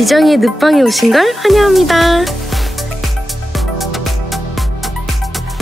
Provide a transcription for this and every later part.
미정이의 늪방에 오신 걸 환영합니다.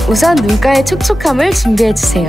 우선 눈가의 촉촉함을 준비해주세요.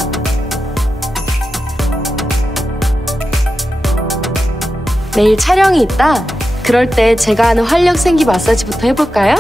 내일 촬영이 있다. 그럴 때 제가 하는 활력 생기 마사지부터 해볼까요?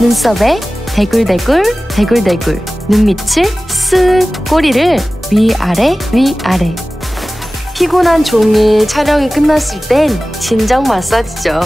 눈썹에 대굴대굴 대굴대굴 눈밑을 쓱 꼬리를 위아래 위아래 피곤한 종일 촬영이 끝났을 땐 진정 마사지죠.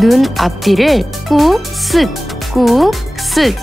눈 앞뒤를 꾹쓱 꾹쓱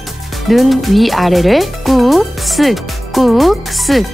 눈 위아래를 꾹쓱 꾹쓱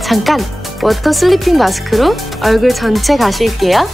잠깐 water sleeping mask로 얼굴 전체 가실게요.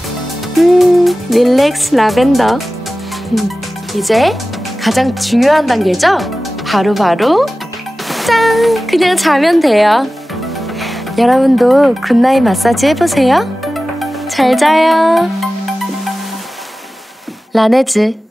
음, relax 라벤더. 음, 이제 가장 중요한 단계죠? 바로바로 짠! 그냥 자면 돼요. 여러분도 굿나잇 마사지 해보세요. 잘 자요. 라네즈